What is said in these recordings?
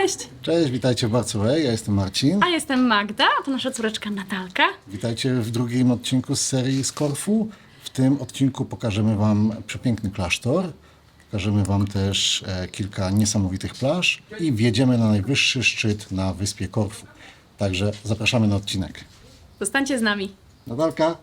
Cześć! Cześć, witajcie w Barcowej, ja jestem Marcin. A jestem Magda, a to nasza córeczka Natalka. Witajcie w drugim odcinku z serii z Korfu. W tym odcinku pokażemy Wam przepiękny klasztor. Pokażemy Wam też e, kilka niesamowitych plaż i wjedziemy na najwyższy szczyt na wyspie Korfu. Także zapraszamy na odcinek. Zostańcie z nami. Nadalka,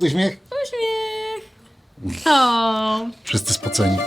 uśmiech. Uśmiech! O, Wszyscy spoceni.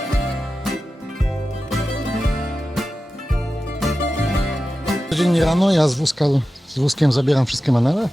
Codziennie rano ja z, wózka, z wózkiem zabieram wszystkie manele.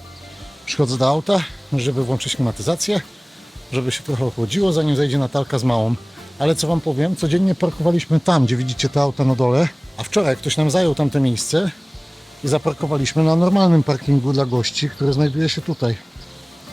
Przychodzę do auta, żeby włączyć klimatyzację, żeby się trochę ochłodziło, zanim zejdzie Natalka z małą. Ale co Wam powiem, codziennie parkowaliśmy tam, gdzie widzicie te auta na dole, a wczoraj ktoś nam zajął tamte miejsce i zaparkowaliśmy na normalnym parkingu dla gości, który znajduje się tutaj.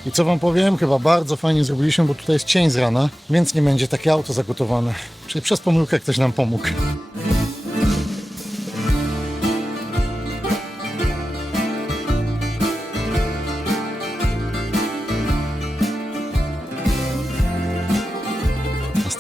I co Wam powiem, chyba bardzo fajnie zrobiliśmy, bo tutaj jest cień z rana, więc nie będzie takie auto zagotowane. Czyli przez pomyłkę ktoś nam pomógł.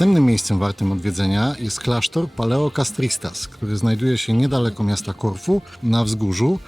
Następnym miejscem wartym odwiedzenia jest klasztor Paleo Castristas, który znajduje się niedaleko miasta Korfu, na wzgórzu.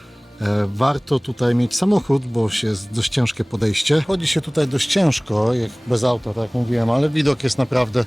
E, Warto tutaj mieć samochód, bo jest dość ciężkie podejście. Chodzi się tutaj dość ciężko, jak bez auta, tak jak mówiłem, ale widok jest naprawdę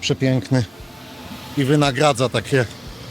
przepiękny i wynagradza takie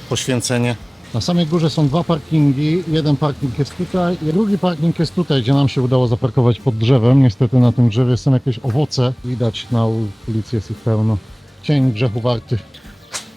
poświęcenie. Na samej górze są dwa parkingi. Jeden parking jest tutaj, drugi parking jest tutaj, gdzie nam się udało zaparkować pod drzewem. Niestety na tym drzewie są jakieś owoce. Widać na ulicy jest ich pełno. Cień grzechu warty.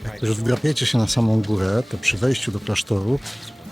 Jak już wdrapiecie się na samą górę, to przy wejściu do klasztoru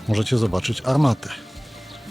możecie zobaczyć armatę.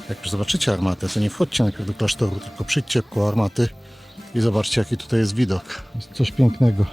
Jak już zobaczycie armatę, to nie wchodźcie najpierw do klasztoru, tylko przyjdźcie koło armaty i zobaczcie jaki tutaj jest widok. Jest coś pięknego.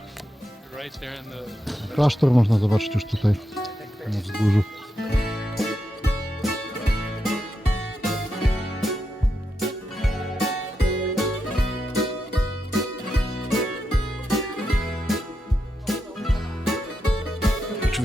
Klasztor można zobaczyć już tutaj na wzgórzu.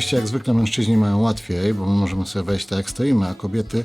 Oczywiście jak zwykle mężczyźni mają łatwiej, bo my możemy sobie wejść tak jak stoimy, a kobiety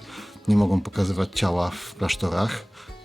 nie mogą pokazywać ciała w klasztorach.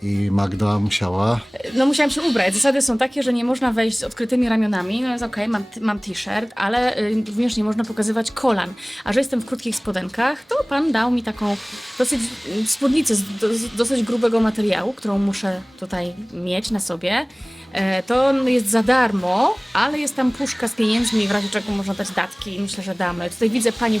I Magda musiała no musiałam się ubrać. Zasady są takie, że nie można wejść z odkrytymi ramionami. No jest okej, mam, mam t-shirt, ale y, również nie można pokazywać kolan. A że jestem w krótkich spodenkach, to pan dał mi taką dosyć y, spódnicę z, do, dosyć grubego materiału, którą muszę tutaj mieć na sobie. E, to jest za darmo, ale jest tam puszka z pieniędzmi, w razie czego można dać datki i myślę, że damy. Tutaj widzę, panie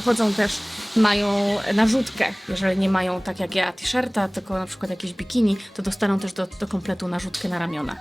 chodzą też, mają narzutkę. Jeżeli nie mają tak jak ja t-shirta, tylko na przykład jakieś bikini, to dostaną też do, do kompletu narzutkę na ramiona.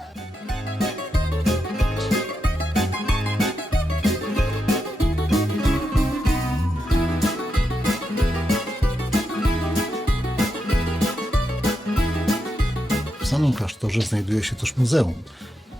W samym klasztorze znajduje się też muzeum,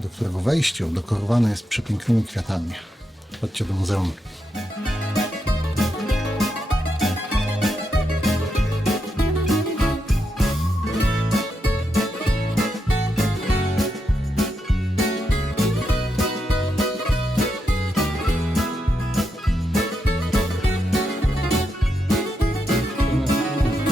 do którego wejście udekorowane jest przepięknymi kwiatami. Chodźcie do muzeum.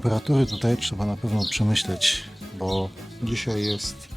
Temperatury tutaj trzeba na pewno przemyśleć, bo dzisiaj jest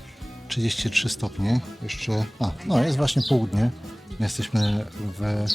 33 stopnie. Jeszcze, a, no jest właśnie południe. My Jesteśmy w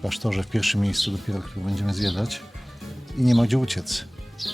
klasztorze w pierwszym miejscu dopiero, który będziemy zwiedzać i nie ma gdzie uciec.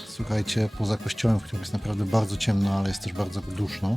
Słuchajcie, poza kościołem, w którym jest naprawdę bardzo ciemno, ale jest też bardzo duszno.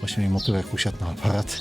Właśnie mi motylek usiadł na aparat.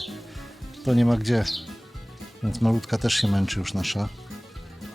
To nie ma gdzie. Więc malutka też się męczy już nasza.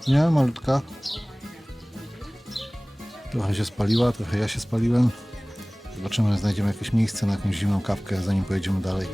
Nie, malutka. Trochę się spaliła, trochę ja się spaliłem. Zobaczymy, znajdziemy jakieś miejsce na jakąś zimną kawkę, zanim pojedziemy dalej.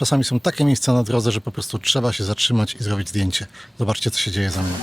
Czasami są takie miejsca na drodze, że po prostu trzeba się zatrzymać i zrobić zdjęcie. Zobaczcie, co się dzieje za mną.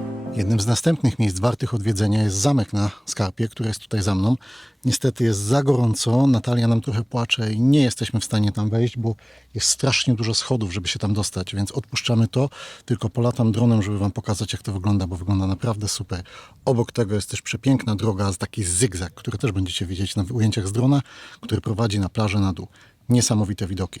Z następnych miejsc wartych odwiedzenia jest zamek na Skarpie, który jest tutaj za mną. Niestety jest za gorąco, Natalia nam trochę płacze i nie jesteśmy w stanie tam wejść, bo jest strasznie dużo schodów, żeby się tam dostać, więc odpuszczamy to. Tylko polatam dronem, żeby wam pokazać, jak to wygląda, bo wygląda naprawdę super. Obok tego jest też przepiękna droga, z taki zygzak, który też będziecie widzieć na ujęciach z drona, który prowadzi na plażę na dół. Niesamowite widoki.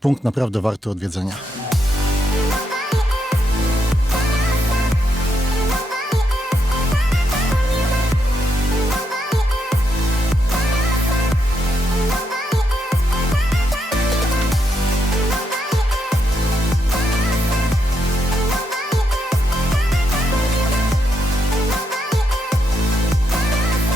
Punkt naprawdę warty odwiedzenia.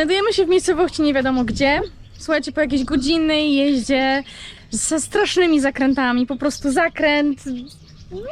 Znajdujemy się w miejscowości nie wiadomo gdzie. Słuchajcie, po jakiejś godzinnej jeździe ze strasznymi zakrętami, po prostu zakręt nie,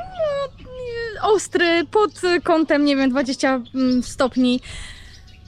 ostry pod kątem, nie wiem, 20 stopni.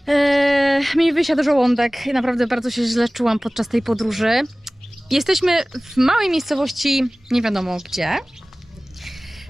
Eee, mi wysiadł żołądek i naprawdę bardzo się źle czułam podczas tej podróży. Jesteśmy w małej miejscowości, nie wiadomo gdzie.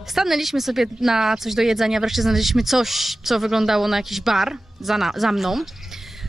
Stanęliśmy sobie na coś do jedzenia, wreszcie znaleźliśmy coś, co wyglądało na jakiś bar za, na, za mną.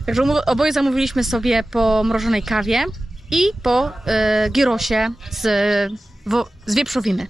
Także oboje zamówiliśmy sobie po mrożonej kawie i po e, gyrosie z, wo, z wieprzowiny.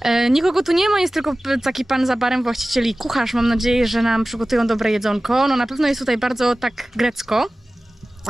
E, nikogo tu nie ma, jest tylko taki pan za barem, właściciel i kucharz. Mam nadzieję, że nam przygotują dobre jedzonko. No na pewno jest tutaj bardzo tak grecko.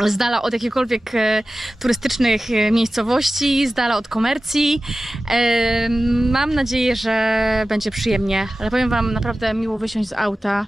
Z dala od jakichkolwiek e, turystycznych e, miejscowości, z dala od komercji. E, mam nadzieję, że będzie przyjemnie, ale powiem Wam, naprawdę miło wysiąść z auta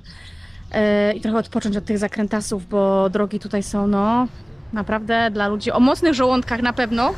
i trochę odpocząć od tych zakrętasów, bo drogi tutaj są, no, naprawdę dla ludzi o mocnych żołądkach na pewno.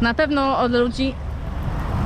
Na pewno od ludzi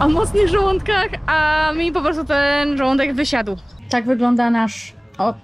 o mocnych żołądkach, a mi po prostu ten żołądek wysiadł. Tak wygląda nasz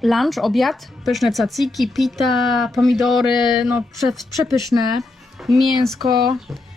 lunch, obiad. Pyszne caciki, pita, pomidory, no prze, przepyszne. Mięsko,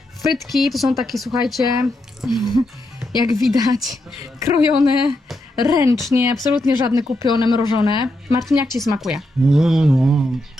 frytki, to są takie, słuchajcie, jak widać, krojone ręcznie, absolutnie żadne kupione, mrożone. Martin, jak Ci smakuje?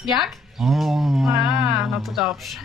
Jak? A, no to dobrze.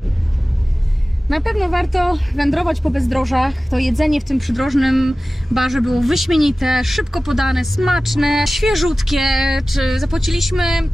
Na pewno warto wędrować po bezdrożach. To jedzenie w tym przydrożnym barze było wyśmienite, szybko podane, smaczne, świeżutkie. Czy zapłaciliśmy mm,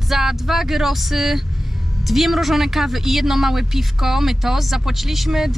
za dwa gyrosy, dwie mrożone kawy i jedno małe piwko, mytos. Zapłaciliśmy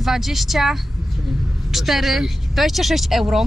24, 26 euro.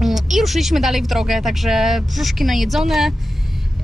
Mm, I ruszyliśmy dalej w drogę, także brzuszki najedzone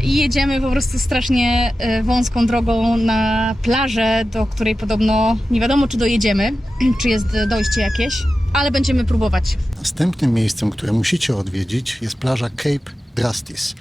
i jedziemy po prostu strasznie e, wąską drogą na plażę, do której podobno nie wiadomo, czy dojedziemy, czy jest dojście jakieś, ale będziemy próbować. Następnym miejscem, które musicie odwiedzić, jest plaża Cape Drastis.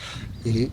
I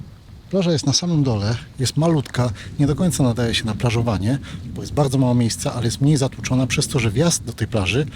plaża jest na samym dole, jest malutka, nie do końca nadaje się na plażowanie, bo jest bardzo mało miejsca, ale jest mniej zatłuczona przez to, że wjazd do tej plaży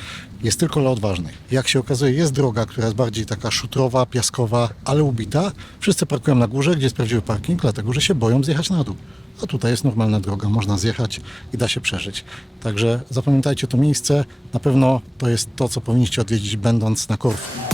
jest tylko dla odważnych. Jak się okazuje, jest droga, która jest bardziej taka szutrowa, piaskowa, ale ubita. Wszyscy parkują na górze, gdzie jest prawdziwy parking, dlatego że się boją zjechać na dół. A tutaj jest normalna droga, można zjechać i da się przeżyć. Także zapamiętajcie to miejsce. Na pewno to jest to, co powinniście odwiedzić, będąc na Korfu.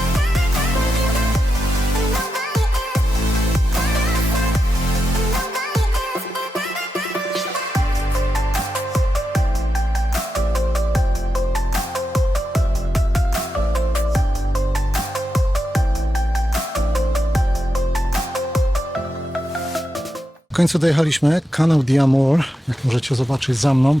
Końcu dojechaliśmy. Kanał Diamor, jak możecie zobaczyć za mną.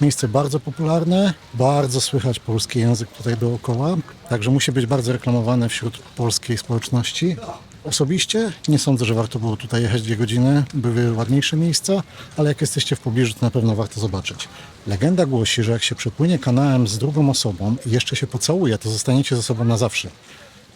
Miejsce bardzo popularne, bardzo słychać polski język tutaj dookoła, także musi być bardzo reklamowane wśród polskiej społeczności. Osobiście nie sądzę, że warto było tutaj jechać dwie godziny, były ładniejsze miejsca, ale jak jesteście w pobliżu, to na pewno warto zobaczyć. Legenda głosi, że jak się przepłynie kanałem z drugą osobą i jeszcze się pocałuje, to zostaniecie ze sobą na zawsze.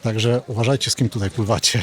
Także uważajcie, z kim tutaj pływacie.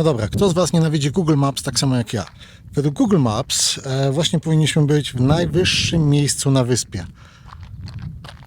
No dobra, kto z Was nienawidzi Google Maps tak samo jak ja? Według Google Maps e, właśnie powinniśmy być w najwyższym miejscu na wyspie.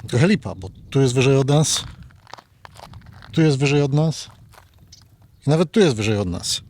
Trochę lipa, bo tu jest wyżej od nas, tu jest wyżej od nas i nawet tu jest wyżej od nas.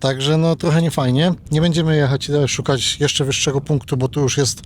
Także no trochę niefajnie. Nie będziemy jechać e, szukać jeszcze wyższego punktu, bo tu już jest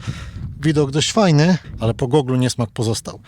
widok dość fajny, ale po Google niesmak pozostał.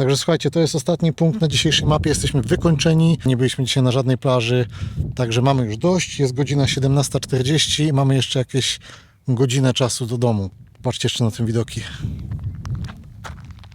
Także słuchajcie, to jest ostatni punkt na dzisiejszej mapie. Jesteśmy wykończeni. Nie byliśmy dzisiaj na żadnej plaży, także mamy już dość. Jest godzina 17.40 i mamy jeszcze jakieś godzinę czasu do domu. Patrzcie jeszcze na te widoki.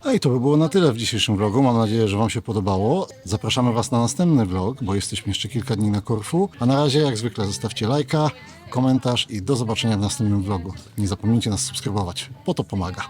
No i to by było na tyle w dzisiejszym vlogu. Mam nadzieję, że Wam się podobało. Zapraszamy Was na następny vlog, bo jesteśmy jeszcze kilka dni na Korfu. A na razie, jak zwykle, zostawcie lajka, komentarz i do zobaczenia w następnym vlogu. Nie zapomnijcie nas subskrybować, bo to pomaga.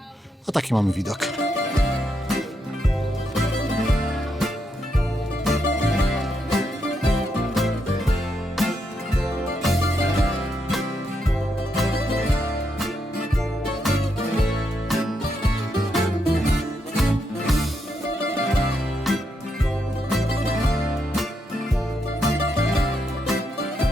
A taki mamy widok.